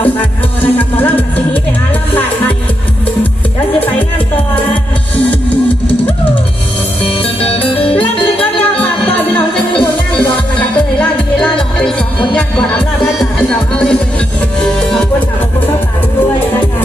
องบ้านเฮานะคะหมอลำกับสิหนีไปหาลำบ้านใหม่เดี๋ยวจะไปงานต่อนะลำสิก็ยาวมาต่อพี่น้องจะมีผลงานก่อนนะคะตัวในล่าดีล่าลองเป็นสองผลงานก่อนอำลาได้จากเราเอาเลยขอบคุณค่ะขอบคุณพ่อตาด้วยนะคะ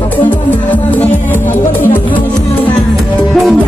ขอบคุณพ่อหมาพ่อแม่ขอบคุณที่เราเข้าช่ามา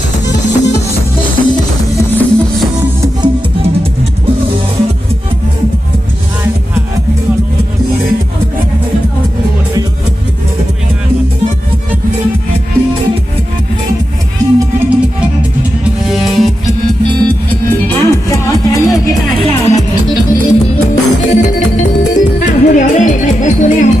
来姑娘。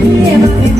Yeah.